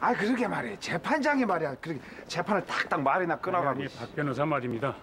아 그러게 말이야 재판장이 말이야 그렇게 재판을 딱딱 말이나 끊어가고 아니, 박 변호사 말입니다.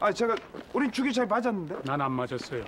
아 제가 우린 주기 잘 맞았는데 난 안 맞았어요.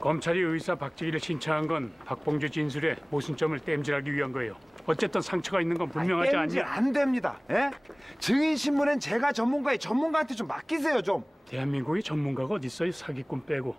검찰이 의사 박지기를 신청한 건 박봉주 진술에 모순점을 땜질하기 위한 거예요. 어쨌든 상처가 있는 건 분명하지 땜질 않냐? 안 됩니다 예? 증인 신문엔 제가 전문가의 전문가한테 좀 맡기세요 좀 대한민국의 전문가가 어디 있어요? 사기꾼 빼고.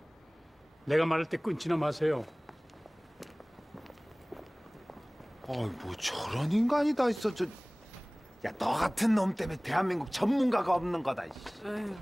내가 말할 때 끊지나 마세요. 어이 뭐 저런 인간이 다 있어 저... 야 너 같은 놈 때문에 대한민국 전문가가 없는 거다. 에휴,